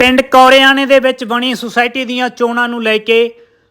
ਪਿੰਡ ਕੌਰਿਆਣੇ ਦੇ ਵਿੱਚ ਬਣੀ ਸੁਸਾਇਟੀ ਦੀਆਂ ਚੋਣਾਂ ਨੂੰ ਲੈ ਕੇ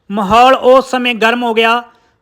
ਮਾਹੌਲ ਉਸ ਸਮੇਂ ਗਰਮ ਹੋ ਗਿਆ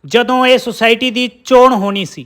ਜਦੋਂ ਇਹ ਸੁਸਾਇਟੀ ਦੀ ਚੋਣ ਹੋਣੀ ਸੀ।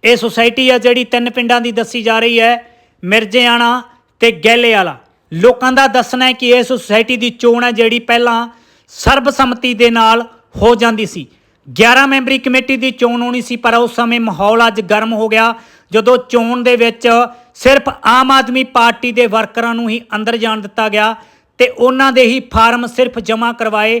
ਇਹ ਸੁਸਾਇਟੀ ਆ ਜਿਹੜੀ ਤਿੰਨ ਪਿੰਡਾਂ ਦੀ ਦੱਸੀ ਜਾ ਰਹੀ ਹੈ, ਮਿਰਜੇਆਣਾ ਤੇ ਗੈਲੇ ਵਾਲਾ ਲੋਕਾਂ ਦਾ ਦੱਸਣਾ ਹੈ ਕਿ ਇਹ ਸੁਸਾਇਟੀ ਦੀ ਚੋਣ ਹੈ ਜਿਹੜੀ ਪਹਿਲਾਂ ਸਰਬਸੰਮਤੀ ਦੇ ਨਾਲ ਹੋ ਜਾਂਦੀ ਸੀ। 11 ਮੈਂਬਰੀ ਕਮੇਟੀ ਦੀ ਚੋਣ ਹੋਣੀ ਸੀ, ਪਰ ਉਸ ਸਮੇਂ ਮਾਹੌਲ ਅੱਜ ਗਰਮ ਹੋ ਗਿਆ। ਜਦੋਂ ਚੋਣ ਦੇ ਵਿੱਚ ਸਿਰਫ ਆਮ ਆਦਮੀ ਪਾਰਟੀ ਦੇ ਵਰਕਰਾਂ ਨੂੰ ਹੀ ਅੰਦਰ ਜਾਣ ਦਿੱਤਾ ਗਿਆ ਤੇ ਉਹਨਾਂ ਦੇ ਹੀ ਫਾਰਮ ਸਿਰਫ ਜਮ੍ਹਾਂ ਕਰਵਾਏ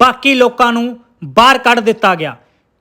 ਬਾਕੀ ਲੋਕਾਂ ਨੂੰ ਬਾਹਰ ਕੱਢ ਦਿੱਤਾ ਗਿਆ।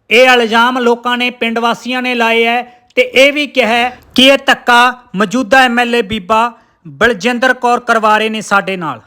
ਇਹ ਇਲਜ਼ਾਮ ਲੋਕਾਂ ਨੇ ਪਿੰਡ ਵਾਸੀਆਂ ਨੇ ਲਾਏ ਹੈ ਤੇ ਇਹ ਵੀ ਕਿਹਾ ਕਿ ਇਹ ਧੱਕਾ ਮੌਜੂਦਾ ਐਮਐਲਏ ਬੀਬਾ ਬਲਜਿੰਦਰ ਕੌਰ ਕਰਵਾ ਰਹੇ ਨੇ ਸਾਡੇ ਨਾਲ।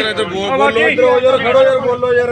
ਇੱਧਰ ਬੋਲ ਬੋਲੋ ਇੱਧਰ ਹੋ ਯਾਰ ਖੜੋ ਯਾਰ ਬੋਲੋ ਯਾਰ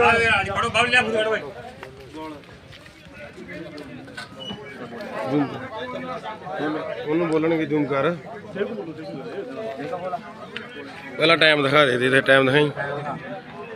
ਉਹਨੂੰ ਬੋਲਣਗੇ ਜ਼ੂਮ ਕਰ। ਪਹਿਲਾਂ ਟਾਈਮ ਦਿਖਾ ਦੇ ਦੇ ਟਾਈਮ ਦਿਖਾਈ।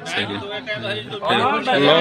ਸਹੀ। ਨੌ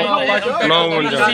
ਨੌ ਵੰਜਾ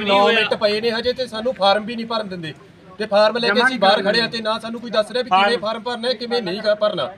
9 ਮਿੰਟ ਪਏ ਨੇ ਹਜੇ ਤੇ ਸਾਨੂੰ ਫਾਰਮ ਵੀ ਨਹੀਂ ਭਰਨ ਦਿੰਦੇ। ਤੇ ਫਾਰਮ ਲੈ ਕੇ ਅਸੀਂ ਬਾਹਰ ਖੜੇ ਆ ਤੇ ਨਾ ਸਾਨੂੰ ਕੋਈ ਦੱਸ ਰਿਹਾ ਵੀ ਕਿਵੇਂ ਫਾਰਮ ਭਰਨਾ ਹੈ ਕਿਵੇਂ ਨਹੀਂ ਭਰਨਾ।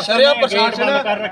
ਸ਼ਰਿਆ ਪ੍ਰਸ਼ਾਸਨ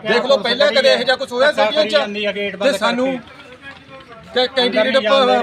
ਦੇਖ ਲਓ ਪਹਿਲਾਂ ਕਦੇ ਇਹੋ ਜਿਹਾ ਕੁਝ ਹੋਇਆ ਸਾਡੀਆਂ ਚ? ਤੇ ਸਾਨੂੰ ਕੈਂਡੀਡੇਟ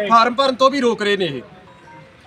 ਫਾਰਮ ਭਰਨ ਤੋਂ ਵੀ ਰੋਕ ਰਹੇ ਨੇ ਇਹ।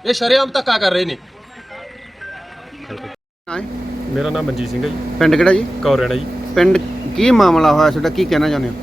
ਇਹ ਸ਼ਰਿਆਮ ਧੱਕਾ ਕਰ ਰਹੇ ਨੇ। ਮੇਰਾ ਨਾਮ ਮਨਜੀਤ ਸਿੰਘ ਹੈ ਜੀ। ਪਿੰਡ ਕਿਹੜਾ ਜੀ? ਕੌਰਣਾ ਜੀ। ਪਿੰਡ ਕੀ ਮਾਮਲਾ ਹੋਇਆ ਤੁਹਾਡਾ? ਕੀ ਕਹਿਣਾ ਚਾਹੁੰਦੇ ਹੋ?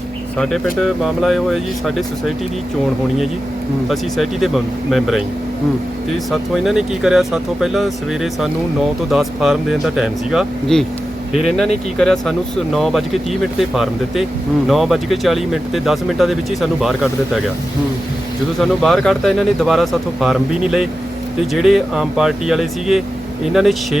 ਸਾਡੇ ਪਿੰਡ ਮਾਮਲਾ ਇਹ ਹੋਇਆ ਜੀ ਸਾਡੇ ਸੁਸਾਇਟੀ ਦੀ ਚੋਣ ਹੋਣੀ ਹੈ ਜੀ। ਹੂੰ। ਅਸੀਂ ਸੁਸਾਇਟੀ ਦੇ ਮੈਂਬਰ ਹਾਂ ਜੀ। ਹੂੰ। ਤੇ ਸਾਥੋਂ ਇਹਨਾਂ ਨੇ ਕੀ ਕਰਿਆ? ਸਾਥੋਂ ਪਹਿਲਾਂ ਸਵੇਰੇ ਸਾਨੂੰ 9 ਤੋਂ 10 ਫਾਰਮ ਦੇਣ ਦਾ ਟਾਈਮ ਸੀਗਾ। ਜੀ। ਫਿਰ ਇਹਨਾਂ ਨੇ ਕੀ ਕਰਿਆ? ਸਾਨੂੰ 9:30 ਮਿੰਟ ਤੇ ਫਾਰਮ ਦਿੱਤੇ। ਹੂੰ। 9:40 ਮਿੰਟ ਤੇ 10 ਮਿੰਟਾਂ ਦੇ ਵਿੱਚ ਹੀ ਸਾਨੂੰ ਬਾਹਰ ਕੱਢ ਦਿੱਤਾ ਗਿਆ। ਹੂੰ। ਜਦੋਂ ਸਾਨੂੰ ਬਾਹਰ ਕੱਢਤਾ ਇਹਨਾਂ ਨੇ ਦੁਬਾਰਾ ਸਾਥੋਂ ਫਾਰਮ ਵੀ ਨਹੀਂ ਲਏ ਤੇ ਜਿਹੜੇ ਆਮ ਪਾਰਟੀ ਵਾਲੇ ਸੀਗੇ ਇਹਨਾਂ ਨੇ 6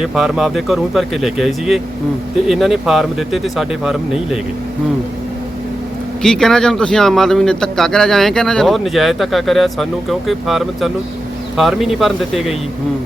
ਫਾਰਮ ਆਪਦੇ ਘਰੋਂ ਹੀ ਭਰ ਕੇ ਲੈ ਕੇ ਆਏ ਸੀਗੇ ਤੇ ਇਹਨਾਂ ਨੇ ਫਾਰਮ ਦਿੱਤੇ ਤੇ ਸਾਡੇ ਫਾਰਮ ਨਹੀਂ ਲਏ ਗਏ। ਹੂੰ। ਕੀ ਕਹਿਣਾ ਚਾਹੁੰਦੇ ਤੁਸੀਂ ਆਮ ਆਦਮੀ ਨੇ? ਧੱਕਾ ਕਰਿਆ ਜਾਂ ਐਂ ਕਹਿਣਾ ਬਹੁਤ ਚਾਹੁੰਦੇ ਨਜਾਇਜ਼ ਧੱਕਾ ਕਰਿਆ ਸਾਨੂੰ ਕਿਉਂਕਿ ਫਾਰਮ ਸਾਨੂੰ ਫਾਰਮ ਹੀ ਨਹੀਂ ਭਰਨ ਦਿੱਤੇ ਗਏ ਜੀ। ਹੂੰ।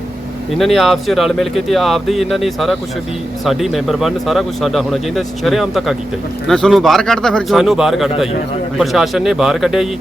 ਇਹਨਾਂ ਨੇ ਆਪਸ 'ਚ ਰਲ ਮਿਲ ਕੇ ਤੇ ਆਪਦੇ ਹੀ ਇਹਨਾਂ ਨੇ ਸਾਰਾ ਕੁਝ ਵੀ ਸਾਡੀ ਮੈਂਬਰ ਬਣਨ ਸਾਰਾ ਕੁਝ ਸਾਡਾ ਹੋਣਾ ਚਾਹੀਦਾ ਸੀ ਸ਼ਰੇਆਮ ਧੱਕਾ ਕੀਤਾ ਜੀ। ਨਾ ਤੁਹਾਨੂੰ ਬਾਹਰ ਕੱਢਤਾ ਫਿਰ? ਸਾਨੂੰ ਬਾਹਰ ਕੱਢਤਾ ਜੀ। ਪ੍ਰਸ਼ਾਸਨ ਨੇ ਬਾਹਰ ਕੱਢਿਆ ਜੀ।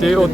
ਤੇ ਉਹ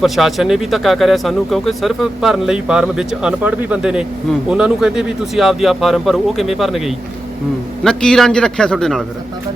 ਪ੍ਰਸ਼ਾਸਨ ਨੇ ਵੀ ਧੱਕਾ ਕਰਿਆ ਸਾਨੂੰ ਕਿਉਂਕਿ ਸਿਰਫ ਭਰਨ ਲਈ ਫਾਰਮ ਵਿੱਚ ਅਨਪੜ੍ਹ ਵੀ ਬੰਦੇ ਨੇ। ਹੂੰ। ਉਹਨਾਂ ਨੂੰ ਕਹਿੰਦੇ ਵੀ ਤੁਸੀਂ ਆਪਦੀ ਆਪ ਫਾਰਮ ਭਰੋ ਉਹ ਕਿਵੇਂ ਭਰਨਗੇ ਜੀ ਹੂੰ। ਨਾ ਕੀ ਰੰਜ ਰੱਖਿਆ ਤੁਹਾਡੇ ਨਾਲ ਫਿਰ?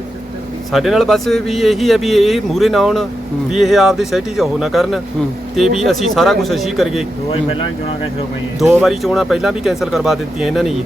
ਸਾਡੇ ਨਾਲ ਬਸ ਵੀ ਇਹੀ ਹੈ ਵੀ ਇਹ ਮੂਰੇ ਨਾ ਆਉਣ ਵੀ ਇਹ ਆਪਦੀ ਸੋਸਾਇਟੀ 'ਚ ਉਹ ਨਾ ਕਰਨ ਹੂੰ। ਤੇ ਵੀ ਅਸੀਂ ਸਾਰਾ ਕੁਝ ਅਸੀਂ ਕਰੀਏ। ਦੋ ਵਾਰੀ ਪਹਿਲਾਂ ਚੋਣਾਂ ਕੈਂਸਲ ਹੋਈਆਂ ਦੋ ਵਾਰੀ ਚੋਣਾਂ ਪਹਿਲਾਂ ਵੀ ਕੈਂਸਲ ਕਰਵਾ ਦਿੱਤੀਆਂ ਇਹਨਾਂ ਨੇ ਜੀ।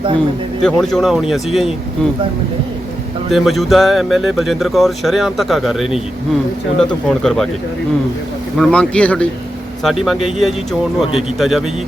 ਤੇ ਹੁਣ ਚੋਣਾਂ ਹੋਣੀਆਂ ਸੀਗੀਆਂ ਜੀ। ਹੂੰ। ਤੇ ਮੌਜੂਦਾ ਐਮਐਲਏ ਬਲਜਿੰਦਰ ਕੌਰ ਸ਼ਰੇਆਮ ਧੱਕਾ ਕਰ ਰਹੇ ਨੇ ਜੀ। ਉਹਨਾਂ ਤੋਂ ਫੋਨ ਕਰਵਾ ਕੇ। ਹੁਣ ਮੰਗ ਕੀ ਹੈ ਤੁਹਾਡੀ? ਸਾਡੀ ਮੰਗ ਇਹੀ ਹੈ ਜੀ ਚੋਣ ਨੂੰ ਅੱਗੇ ਕੀਤਾ ਜਾਵੇ ਜੀ।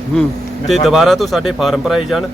ਤੇ ਦੁਬਾਰਾ ਤੋਂ ਸਾਡੇ ਫਾਰਮ ਭਰਾਏ ਜਾਣ।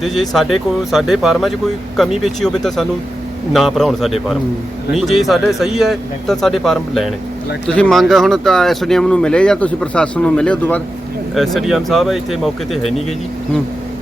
ਤੇ ਜੇ ਸਾਡੇ ਕੋਲ ਸਾਡੇ ਫਾਰਮਾਂ 'ਚ ਕੋਈ ਕਮੀ ਪੇਚੀ ਹੋਵੇ ਤਾਂ ਸਾਨੂੰ ਨਾ ਭਰਾਉਣ ਸਾਡੇ ਫਾਰਮ। ਨਹੀਂ ਜੇ ਸਾਡੇ ਸਹੀ ਹੈ ਤਾਂ ਸਾਡੇ ਫਾਰਮ ਲੈਣ। ਤੁਸੀਂ ਮੰਗ ਹੁਣ ਤਾਂ ਐਸਡੀਐਮ ਨੂੰ ਮਿਲੇ ਜਾਂ ਤੁਸੀਂ ਪ੍ਰਸ਼ਾਸਨ ਨੂੰ ਮਿਲੇ ਉਸ ਤੋਂ ਬਾਅਦ? ਐਸਡੀਐਮ ਸਾਹਿਬ ਇੱਥੇ ਮੌਕੇ ਤੇ ਹੈ ਨਹੀਂਗੇ ਜੀ।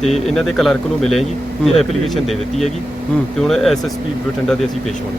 ਤੇ ਇਹਨਾਂ ਦੇ ਕਲਰਕ ਨੂੰ ਮਿਲੇ ਜੀ ਤੇ ਐਪਲੀਕੇਸ਼ਨ ਦੇ ਦਿੱਤੀ ਹੈਗੀ। ਹੂੰ। ਤੇ ਹੁਣ ਐਸਐਸਪੀ ਬਠਿੰਡਾ ਦੇ ਅਸੀਂ ਪੇਸ਼ ਹੋਣੇ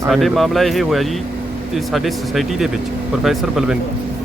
ਸਾਡੇ ਮਾਮਲਾ ਇਹ ਹੋਇਆ ਜੀ ਤੇ ਸਾਡੇ ਸੁਸਾਇਟੀ ਦੇ ਵਿੱਚ ਪ੍ਰੋਫੈਸਰ ਬਲਵਿੰਦ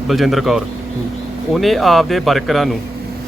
ਬਲਜਿੰਦਰ ਕੌਰ ਉਹਨੇ ਆਪਦੇ ਵਰਕਰਾਂ ਨੂੰ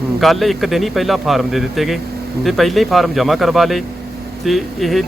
ਹੂੰ। ਕੱਲ ਇੱਕ ਦਿਨ ਹੀ ਪਹਿਲਾਂ ਫਾਰਮ ਦੇ ਦਿੱਤੇ ਗਏ ਤੇ ਪਹਿਲਾਂ ਹੀ ਫਾਰਮ ਜਮ੍ਹਾਂ ਕਰਵਾ ਲਏ ਤੇ ਇਹ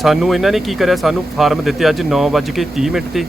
ਸਾਨੂੰ ਇਹਨਾਂ ਨੇ ਕੀ ਕਰਿਆ? ਸਾਨੂੰ ਫਾਰਮ ਦਿੱਤੇ ਅੱਜ 9:30 ਮਿੰਟ ਤੇ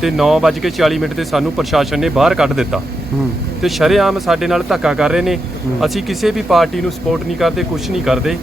ਤੇ 9:40 ਮਿੰਟ ਤੇ ਸਾਨੂੰ ਪ੍ਰਸ਼ਾਸਨ ਨੇ ਬਾਹਰ ਕੱਢ ਦਿੱਤਾ। ਹੂੰ। ਤੇ ਸ਼ਰੇਆਮ ਸਾਡੇ ਨਾਲ ਧੱਕਾ ਕਰ ਰਹੇ ਨੇ। ਅਸੀਂ ਕਿਸੇ ਵੀ ਪਾਰਟੀ ਨੂੰ ਸਪੋਰਟ ਨਹੀਂ ਕਰਦੇ ਕੁਝ ਨਹੀਂ ਕਰਦੇ।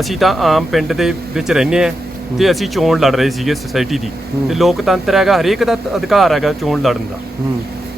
ਅਸੀਂ ਤਾਂ ਆਮ ਪਿੰਡ ਦੇ ਵਿੱਚ ਰਹਿੰਦੇ ਆ ਤੇ ਅਸੀਂ ਚੋਣ ਲੜ ਰਹੇ ਸੀਗੇ ਸੁਸਾਇਟੀ ਦੀ। ਤੇ ਲੋਕਤੰਤਰ ਹੈਗਾ ਹਰੇਕ ਦਾ ਅਧਿਕਾਰ ਹੈਗਾ ਚੋਣ ਲੜਨ ਦਾ।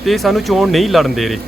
ਤੇ ਸਾਨੂੰ ਚੋਣ ਨਹੀਂ ਲੜਨ ਦੇ ਰਹੇ।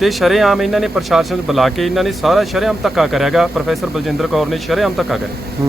ਤੇ ਸ਼ਰੇਆਮ ਇਹਨਾਂ ਨੇ ਪ੍ਰਸ਼ਾਸਨ ਨੂੰ ਬੁਲਾ ਕੇ ਇਹਨਾਂ ਨੇ ਸਾਰਾ ਸ਼ਰੇਆਮ ਧੱਕਾ ਕਰਿਆਗਾ ਪ੍ਰੋਫੈਸਰ ਬਲਜਿੰਦਰ ਕੌਰ ਨੇ ਸ਼ਰੇਆਮ ਧੱਕਾ ਕਰਿਆ।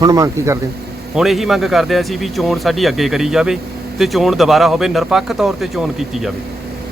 ਹੁਣ ਮੰਗ ਕੀ ਕਰਦੇ? ਹੁਣ ਇਹੀ ਮੰਗ ਕਰਦੇ ਆ ਅਸੀਂ ਵੀ ਚੋਣ ਸਾਡੀ ਅੱਗੇ ਕਰੀ ਜਾਵੇ ਤੇ ਚੋਣ ਦੁਬਾਰਾ ਹੋਵੇ ਨਿਰਪੱਖ ਤੌਰ ਤੇ ਚੋਣ ਕੀਤੀ ਜਾਵੇ।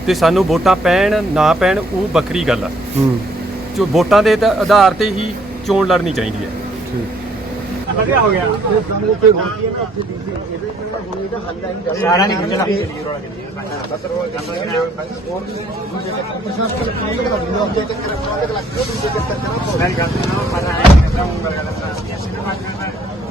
ਤੇ ਸਾਨੂੰ ਵੋਟਾਂ ਪੈਣ ਨਾ ਪੈਣ ਉਹ ਬੱਕਰੀ ਗੱਲ ਆ। ਹੂੰ। ਵੋਟਾਂ ਦੇ ਆਧਾਰ ਤੇ ਹੀ ਚੋਣ ਲੜਨੀ ਚਾਹੀਦੀ ਹੈ। ਵਧੀਆ ਹੋ ਗਿਆ। ਸਾਰਾ ਨਹੀਂ ਖਿੱਚਣਾ।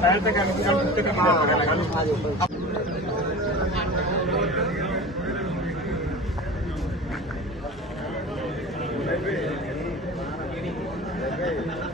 ਪੈਰ ਤੇ